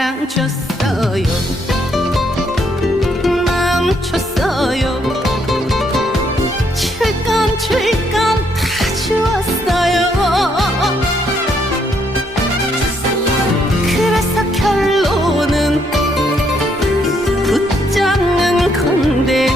사랑 줬어요. 마음 줬어요. 출간 출간 다 주었어요. 그래서 결론은 붙잡는 건데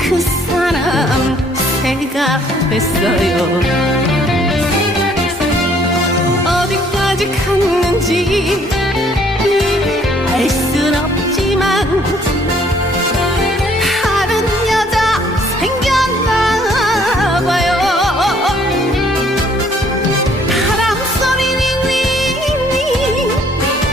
그 사람 새가 됐어요.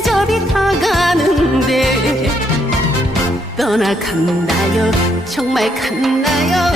계절이 다가는데. 떠나갔나요? 정말 갔나요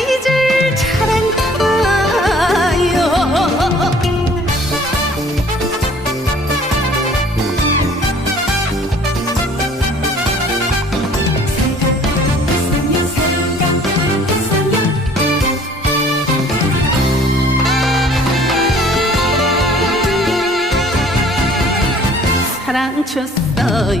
줬어요.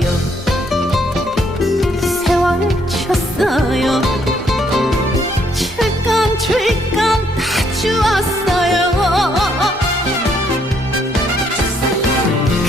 세월 줬어요. 칠건 줄건 다 주었어요.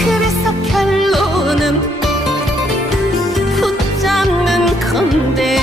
그래서 결론은 붙잡는 건데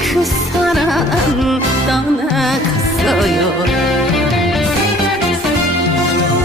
그 사람 떠나갔어요.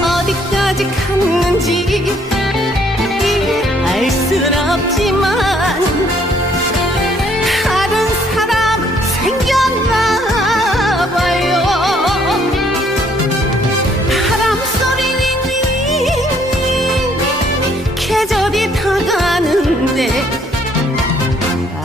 어디까지 갔는지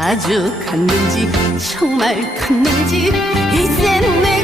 아주 갔는지 정말 갔는지 이젠 내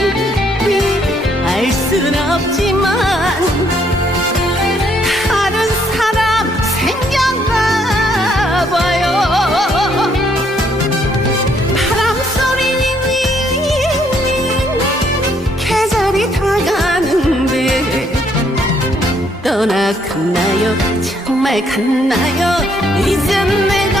떠나갔나요? 정말 갔나요? 이젠 내가